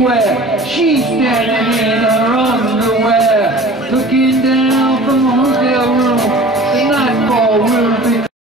square. She's standing in her underwear, looking down from